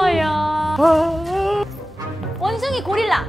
엄마야. 원숭이 고릴라.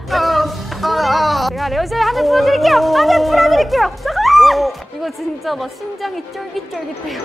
제가 레오시를 한대 풀어드릴게요. 한대 풀어드릴게요. 잠깐만. 이거 진짜 막 심장이 쫄깃쫄깃해요.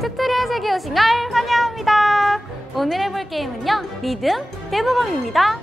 튜토리얼 세계 오신 걸 환영합니다. 오늘 해볼 게임은요. 리듬 대부검입니다.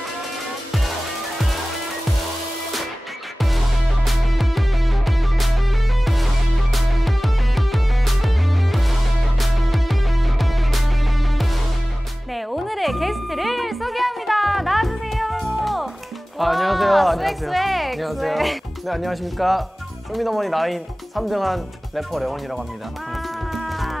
네, 안녕하십니까. 쇼미더머니 nine 3등한 래퍼 래원이라고 합니다. 반갑습니다. 와.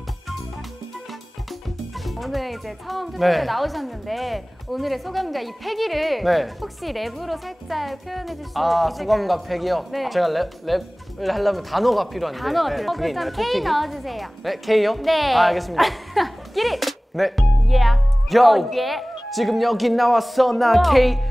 오늘 이제 처음 튜토리얼 네. 나오셨는데 오늘의 소감과 이 패기를 네. 혹시 랩으로 살짝 표현해 주실 수 아, 있을까요? 소감과 패기요? 네. 제가 랩, 랩을 하려면 단어가 필요한데. 단어가 네, 필요. 어, 그게 그럼 있나요? K 토픽이? 넣어주세요. 네, K요? 네. 아, 알겠습니다. 기릿. 네. Yeah. Yo. 어, 예. 지금 여기 나왔어 나 와.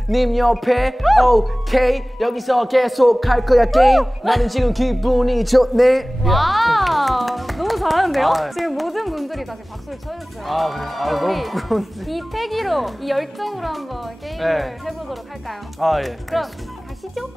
K님 옆에 오케이 여기서 계속 할 거야 게임 나는 지금 기분이 좋네 와, 너무 잘하는데요? 아. 지금 모든 분들이 다 지금 박수를 쳐주셨어요. 아 그래 아 우리 너무 부끄러운데 이 패기로, 이 열정으로 한번 게임을 네. 해보도록 할까요? 아예 그럼 가시죠.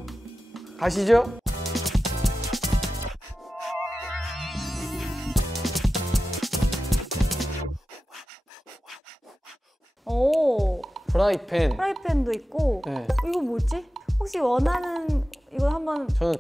가시죠 프라이팬 프라이팬도 있고. 네. 이거 뭐지? 혹시 원하는 이거 한번 저는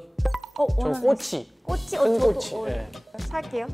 어 저는 원하는 꼬치 꼬치 어 큰 저도 꼬치, 어, 네. 살게요.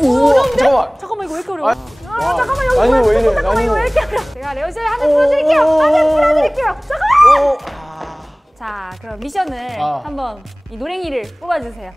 우와 잠깐만 잠깐만 이거 왜 이렇게 어려워? 아, 아, 와, 잠깐만 여기 뭐야? 왜 이래, 잠깐만 이거 왜. 이렇게 어려워? 제가 래원 씨를 한대 풀어드릴게요. 한대 풀어드릴게요. 잠깐만. 오, 아, 자 그럼 미션을 아. 한번 이 노랭이를 뽑아주세요.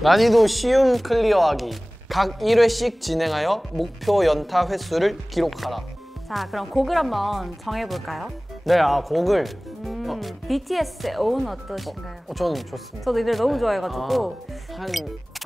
난이도 쉬움 clear하기 각 1회씩 진행하여 목표 연타 횟수를 기록하라 자 그럼 곡을 한번 정해볼까요? 네 아 곡을 음, BTS의 오은 어떠신가요? 어, 저는 좋습니다 저도 이들 너무 좋아해가지고 한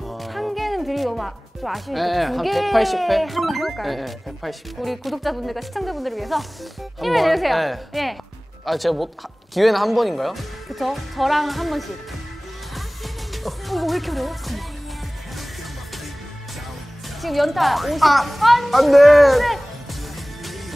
어, 한 개는 드리기 너무 아- 좀 아쉬우니까 네, 네, 두 한 개 180 회? 한번 해볼까요? 네, 네, 180. 우리 구독자분들과 시청자분들을 위해서 힘을 한번, 내주세요. 네. 예, 아 제가 못 하- 기회는 한 번인가요? 그쵸? 저랑 한 번씩. 어, 이거 왜 이렇게 어려워? 지금 연타 50. 안 안돼.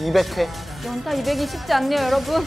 돼! 200회. 연타 200이 쉽지 않네요, 여러분.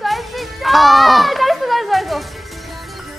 잘수 있다! 아! 잘했어, 잘했어, 잘했어.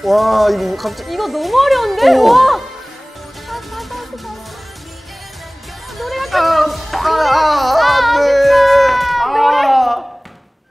와 이거 갑자기 이거 너무 어려운데? 오. 와! 잘했어, 잘했어, 잘했어. 노래가 끝! 아아 안돼. 아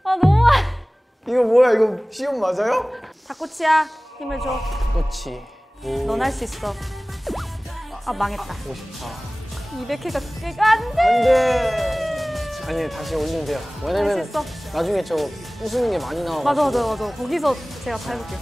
아, 너무. 아- 이거 뭐야 이거 시험 맞아요? 닭꼬치야, 힘을 줘. 그렇지. 넌 할 수 있어. 아, 망했다. 54. 200회가 꽤, 안 돼! 안돼. 아니 다시 올리면 돼요. 왜냐면 있어. 나중에 저 부수는 게 많이 나와. 맞아, 맞아, 맞아. 거기서 제가 다 해볼게요.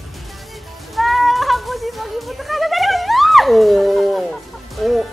나 하고 싶어, 기부터 가자, 내려가! 오. 오.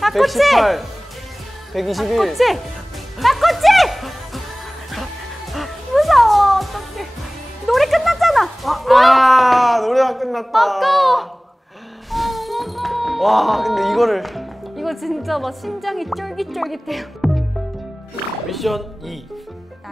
닭꼬치! 118. 121. 닭꼬치! 닭꼬치! 무서워, 어떡해. 노래 끝났잖아! 아 노래가 끝났다. 아까워. 아, 무서워. 와 근데 이거를 진짜 막 심장이 쫄깃쫄깃해요. 미션 2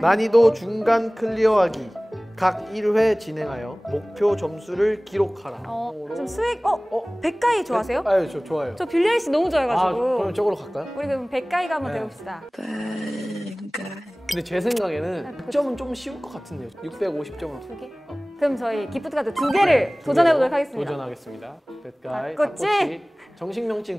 난이도 중간 clear하기 각 1회 진행하여 목표 점수를 기록하라 어, 좀 swag, 어? 어? bad guy 좋아하세요? 아유 저 좋아요. 저 빌리 아일리시 너무 아 좋아해가지고. 그럼 저걸로 갈까요? 우리 그럼 bad guy가 한번 네. 배웁시다. 근데 제 생각에는 100점은 좀 쉬울 것 같은데요. 650점은 두 개? 그럼 저희 기프트 카드 두 개를 도전해보도록 하겠습니다. 도전하겠습니다. 뱃가이, 닭꼬치. 닭꼬치. 정식 명칭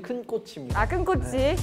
큰 꼬치입니다. 아, 끈꼬치.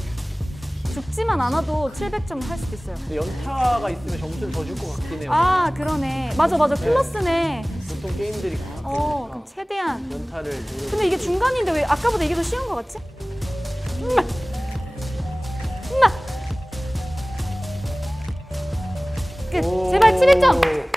죽지만 않아도 700점 할 수도 있어요. 근데 연타가 있으면 점수를 더 줄 것 같긴 해요. 아, 그러네. 맞아, 맞아. 플러스네. 보통 게임들이 그렇게 어, 하니까 그럼 최대한. 연타를 누르- 근데 이게 중간인데 왜 아까보다 이게 더 쉬운 것 같지? 엄마! 엄마! 끝. 오. 제발 700점!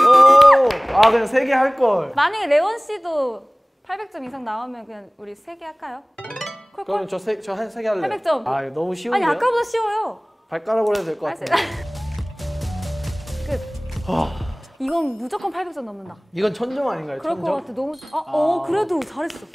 오! 아 그냥 세 개 할 걸. 만약에 레원 씨도 800점 이상 나오면 그냥 우리 세 개 할까요? 콜콜? 그럼 저세저한 세 개 할래요. 800점. 아 이거 너무 쉬운데요? 아니, 아까보다 쉬워요. 발가락으로 해도 될것할 수- 같은데. 끝. 이건 무조건 800점 넘는다. 이건 천점 아닌가요? 그럴 것 천점? 같아. 너무 어, 어 그래도 잘했어.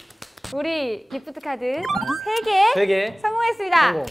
우리 gift card 3개 세 개. 성공했습니다. 성공.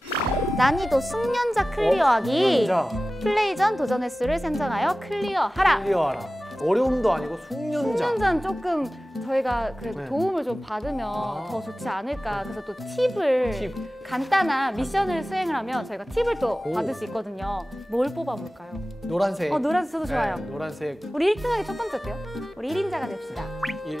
난이도 숙련자 clear하기. 자 플레이 전 도전 횟수를 생성하여 clear하라. clear하라. 어려움도 아니고 숙련자. 숙련자는 조금 저희가 그래도 네. 도움을 좀 받으면 아. 더 좋지 않을까. 그래서 또 팁을 팁. 간단한 미션을 수행을 하면 저희가 팁을 또 오. 받을 수 있거든요. 뭘 뽑아볼까요? 노란색. 어, 노란색 저도 좋아요. 네, 노란색 우리 1등하기 첫 번째 어때요? 우리 1인자가 됩시다. 일.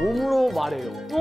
몸으로 말해요. 오!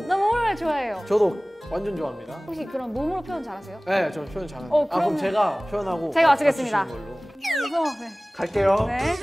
오. 나 몸을 좋아해요. 저도 완전 좋아합니다. 혹시 그런 몸으로 표현 잘하세요? 네, 저 표현 잘하는. 어, 아, 그럼 제가 표현하고 제가 맞추겠습니다. 맞추시는 걸로. 그래서 네. 갈게요. 네.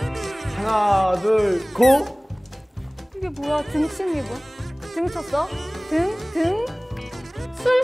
하나, 둘, 고. 이게 뭐야? 등침이 뭐야? 등 쳤어? 등, 등, 술,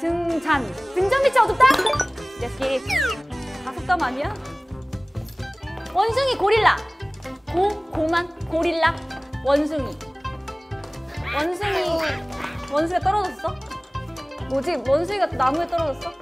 등잔. 등잔 밑이 어둡다? yes 다섯 점 아니야? 원숭이 고릴라. 고, 고만, 고릴라, 원숭이. 원숭이, 원숭이가 떨어졌어? 뭐지? 원숭이가 나무에 떨어졌어?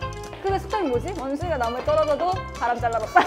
그게 속담이 뭐지? 원숭이가 나무에 떨어져도 바람 잘라봤다.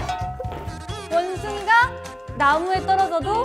원숭이가 나무에 떨어져도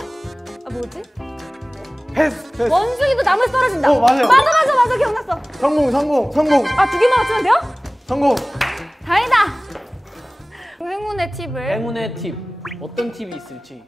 아 뭐지? 패스, 패스. 원숭이도 나무에 떨어진다. 어, 맞아요. 맞아 맞아 맞아 기억났어. 성공, 성공, 성공, 아 두 개만 맞추면 돼요? 성공. 다행이다. 행운의 팁을. 행운의 팁. 어떤 팁이 있을지.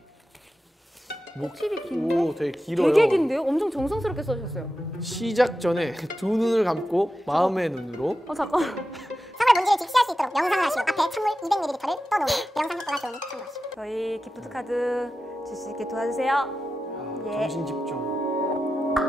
뭐 팁이 긴데? 오, 되게 길어요. 되게 긴데요? 엄청 정성스럽게 써주셨어요. 시작 전에 두 눈을 감고 마음의 눈으로 어 잠깐. 선물 문제를 직시할 수 있도록 명상을 하시고 앞에 찬물 200ml를 떠놓으면 명상 효과가 좋으니 참고하시고 저희 gift card 줄 수 있게 도와주세요. 아, 예. 정신 집중.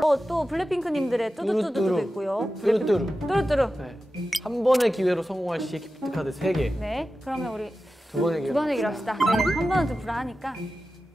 어 또 블랙핑크님들의 뚜두뚜두도 뚜루뚜루. 있고요. 뚜루뚜루. 뚜루뚜루. 네. 한 번의 기회로 성공할 시 기프트 카드 3개. 네. 그러면 우리 두 번의 기회. 두 번의 합시다. 네. 한 번은 좀 불안하니까.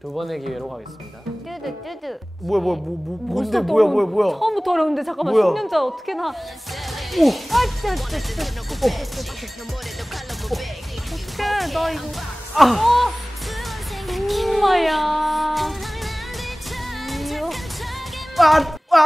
두 번의 기회로 가겠습니다. 뚜두 뚜두. 뭐야, 뭐야, 뭐, 뭐 뭔데, 뭐야, 또 뭐야, 뭐야. 처음부터 어려운데 잠깐만 뭐야? 숙련자 어떻게 나? 오. 아 진짜 진짜 진짜. 어떡해 나 이거. 아. 엄마야. 이거. 아, 아,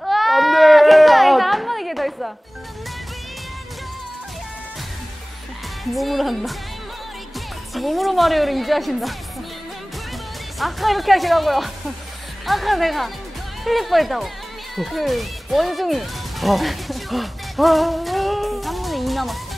아, 안 돼. 괜찮아 괜찮아 한 번에 기회 더 있어. 몸으로 한다. 몸으로 말해요를 이제 하신다. 아까 이렇게 하시라고요. 아까 내가 틀릴 뻔했다고. 그 원숭이. 3분의 2 남았어.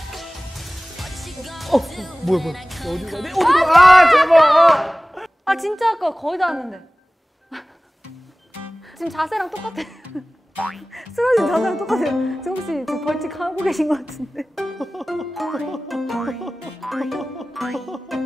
뭐야, 뭐야. 어디 가야 돼? 어디 가? 아, 제발. 아. 아 진짜 아까 거의 다 왔는데. 지금 자세랑 똑같아. 쓰러진 자세랑 똑같아요. 지금 혹시 지금 벌칙 하고 계신 것 같은데.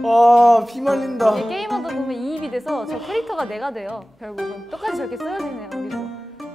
아, 피 말린다. 이 게임하다 보면 이입이 돼서 저 캐릭터가 내가 돼요. 결국은 똑같이 저렇게 쓰러지네요 우리도.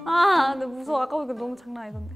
아, 근데 무서워. 아까 보니까 너무 장난 아니던데.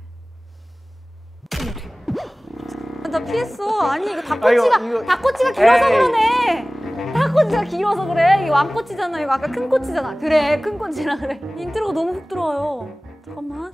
아, 나 피했어. 아니 이거 닭꼬치가 아, 이거- 이거- 닭꼬치가 길어서 에이. 그러네. 닭꼬치가 길어서 그래. 이게 왕꼬치잖아. 이거 아까 큰 꼬치잖아. 그래, 큰 꼬치라 그래. intro가 너무 훅 들어와요. 잠깐만.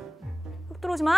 훅 들어오지 마.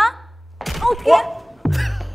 아 어떡해?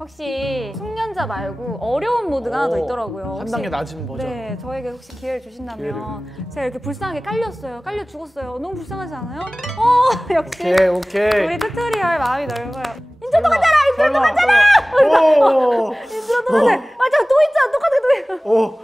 혹시 숙련자 말고 어려운 mode가 하나 더 오, 있더라고요. 한 혹시- 단계 낮은 버전. 네, 저에게 혹시 기회를 주신다면 제가 이렇게 불쌍하게 깔렸어요. 깔려 죽었어요. 너무 불쌍하지 않아요? 어, 역시 오케이, 오케이. 우리 튜토리얼 마음이 넓어요. intro도 같잖아, intro도 설마, 같잖아. 오, intro도 같아. 맞아, 또 있잖아, 똑같아, 또 있. 오.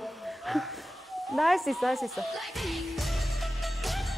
나할 수 있어, 할 수 있어.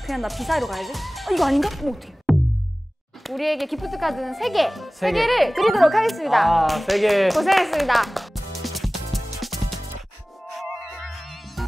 그냥 나 비사이로 가야지. 어, 이거 아닌가? 어, 어떻게? 우리에게 gift card는 세 개, 세. 개 를 드리도록 하겠습니다. 아, 세 개. 고생했습니다.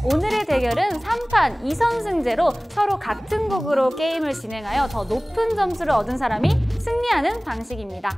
오늘의 대결은 3판 2선승제로 서로 같은 곡으로 게임을 진행하여 더 높은 점수를 얻은 사람이 승리하는 방식입니다.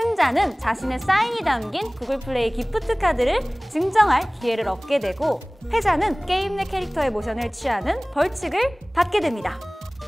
승자는 자신의 사인이 담긴 구글 플레이 gift card를 증정할 기회를 얻게 되고 패자는 게임 내 캐릭터의 모션을 취하는 벌칙을 받게 됩니다.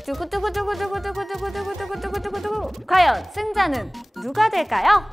두구두구두구두구두구두구두구두구두구두구두구 과연 승자는 누가 될까요?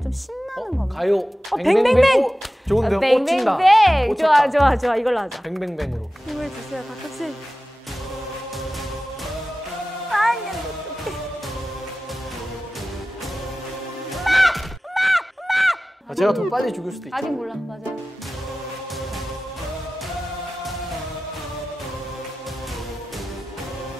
좀 신나는 건가? 가요. 어, 뱅뱅뱅! 오, 좋은데 뱅뱅뱅! 꽂힌다. 좋아. 좋아 좋아 이걸로 하자 뱅뱅뱅으로. 힘을 주세요 가끔씩 아 아, 제가 더 빨리 죽을 수도 있죠. 아직 몰라 맞아요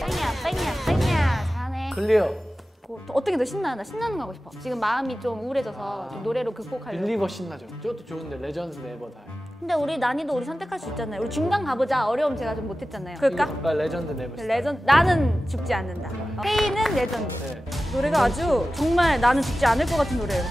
빵이야 빵이야 빵이야 잘하네 clear. 고- 또 어떻게 더 신나? 나 신나는 거 하고 싶어 지금 마음이 좀 우울해져서 좀 노래로 극복하려고 Believer 신나죠. 저것도 좋은데 Legends Never Die. 근데 우리 난이도 우리 선택할 수 있잖아요 우리 중간 가보자 어려움 제가 좀 못했잖아요 그럴까? 아까 Legends Never. Die. 레전 나는 죽지 않는다. 페이는 레전드. 네. 노래가 아주 정말 나는 죽지 않을 것 같은 노래예요.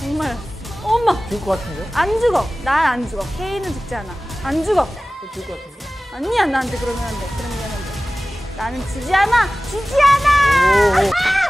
정말 엄마 죽을 것 같은데? 안 죽어. 난 안 죽어. K는 죽지 않아. 안 죽어. 어, 죽을 것 같은데? 아니야 나한테 그러면 안 돼. 그러면 안 돼. 나는 지지 않아. 지지 않아. 오, 오.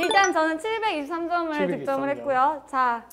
일단 저는 723점을 723 득점을 점. 했고요. 자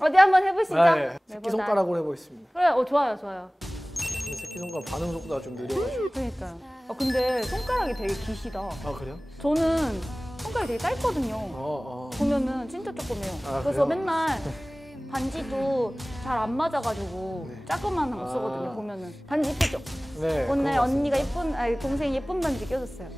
어디 한번 해보시죠. 네, 네, 새끼손가락으로 해보겠습니다. 그래, 어 좋아요, 좋아요. 근데 새끼손가락 반응 속도가 좀 느려가지고. 그러니까요. 어 근데 손가락이 되게 기시다. 아, 그래요? 저는 손가락이 되게 짧거든요. 어, 어. 보면은 진짜 조그매요. 아, 그래서 그래요? 맨날 반지도 잘 안 맞아가지고 네. 조그만 거 아. 쓰거든요. 보면은 반지 예쁘죠? 네. 오늘 언니가 예쁜, 아니 동생이 예쁜 반지 껴줬어요.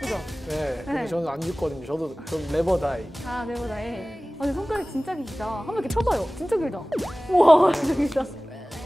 같습니다. 네. 근데 네. 저는 안 죽거든요. 저도 전 레버다이. 아, 내보다 해. 아니 손가락이 진짜 길다. 한번 이렇게 펴봐요. 진짜 길다. 우와, 진짜 길다.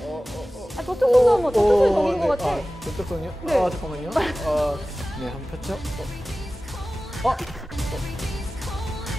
어, 어, 어. 아, 저쪽 손도 한번, 저쪽 손이 더 긴것 네. 같아. 아, 저쪽 손이요? 네. 아, 잠깐만요. 어, 네, 한번 폈죠? 어. 어.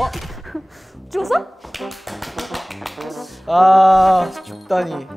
어. 죽었어? 아, 죽다니.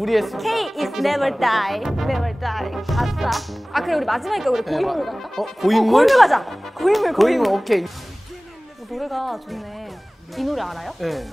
무리했습니다. K is never die. Never die. 아싸. 아, 그래, 우리 마지막이니까 우리 네, 고인물 마- 갈까? 어, 어, 고인물? 고인물 가자. 고인물, 고인물, 고인물. 오케이. 어, 노래가 좋네. 이 노래 알아요? 네.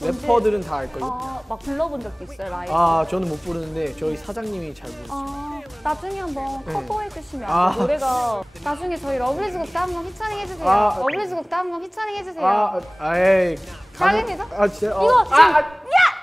래퍼들은 다 알걸요? 아, 막 불러본 적도 있어요, 라이브. 아, 저는 못 부르는데 저희 사장님이 잘 부르세요. 아, 나중에 한번 네. 커버해 주시면 아. 노래가 나중에 저희 러블리즈 곡도 한번 피처링 해주세요. 아. 러블리즈 곡도 한번 피처링 해주세요. 아, 아, 에이. 가능-? 아, 진짜? 어. 이거 지금 아,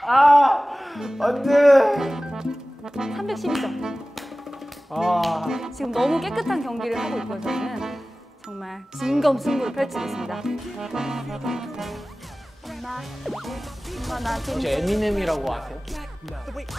아, 안 돼. 312점. 아, 지금 너무 깨끗한 경기를 하고 있고요. 저는 정말 진검승부를 펼치겠습니다. 엄마, 엄마 나한테 혹시 에미넴이라고 아세요?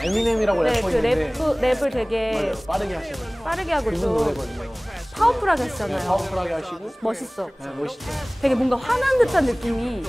에미넴이라고 네, 래퍼 그 있는데 랩, 랩을 되게 맞아요. 빠르게 하시는 빠르게 하고 노래거든요. 파워풀하게 네, 하시잖아요. 파워풀하게 하시고 멋있어. 네, 멋있죠. 되게 뭔가 화난 듯한 느낌이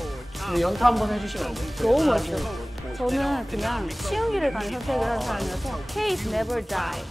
근데 연타 한번 해주시면 안 돼요? 너무 멋있어요. 저는 그냥 쉬운 길을 가는 선택을 한 사람이라서 K is never die.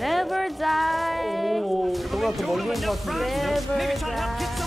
Never die. 오, 너가 더 멀리 온것 같은데. Never die.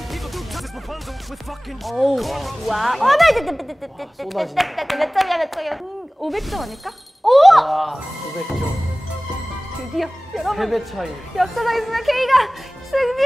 오우, 와. 어, 나 이제 몇 점이야, 몇 점이야. 음, 500점 아닐까? 오! 와, 900점. 드디어 여러분 3배 차이. 역전하겠습니다. K가 승리!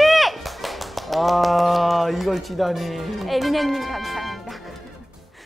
아, 이걸 지다니. 에미넴님 감사합니다.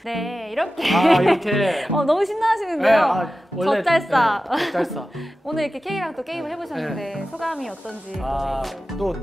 네, 이렇게. 아, 이렇게. 어, 너무 신나하시는데요. 네, 아, 원래 젖잘싸. 네, 젖잘싸. 오늘 이렇게 K랑 또 게임을 해보셨는데 소감이 어떤지. 아, 또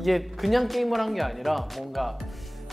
이게 그냥 게임을 한 게 아니라 뭔가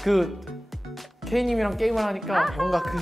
그 K님이랑 게임을 하니까 뭔가 그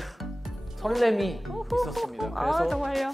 설렘이 있었습니다. 아 그래서 정말요.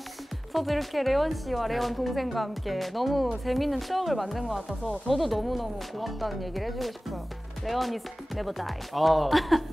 저도 이렇게 레원 씨와 레원 동생과 함께 너무 재밌는 추억을 만든 것 같아서 저도 너무너무 고맙다는 얘기를 해주고 싶어요. 레원 is never die. 아,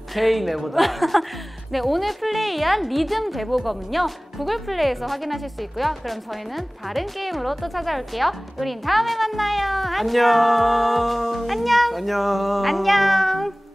K 네보다 네, 오늘 플레이한 리듬 대보검은요. 구글 플레이에서 확인하실 수 있고요. 그럼 저희는 다른 게임으로 또 찾아올게요. 우린 다음에 만나요. 안녕. 안녕. 안녕. 안녕.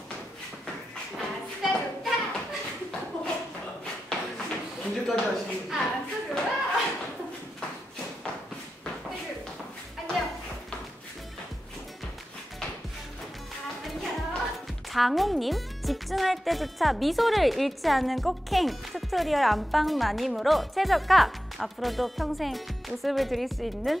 장옥님 집중할 때조차 미소를 잃지 않는 꼭행 튜토리얼 안방 마님으로 최적화 앞으로도 평생 웃음을 드릴 수 있는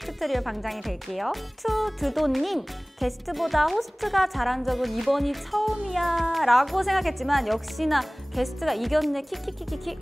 튜토리얼 방장이 될게요. 투드도님 게스트보다 호스트가 잘한 적은 이번이 처음이야 라고 생각했지만 역시나 게스트가 이겼네 키키키키키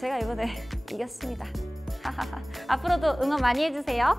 제가 이번에 이겼습니다. 앞으로도 응원 많이 해주세요.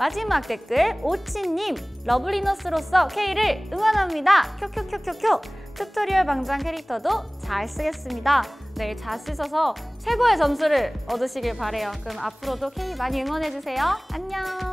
마지막 댓글 오치님 러블리너스로서 K를 응원합니다. 큐큐큐큐큐 튜토리얼 방장 캐릭터도 잘 쓰겠습니다. 내일 잘 쓰셔서 최고의 점수를 얻으시길 바래요. 그럼 앞으로도 K 많이 응원해주세요. 안녕.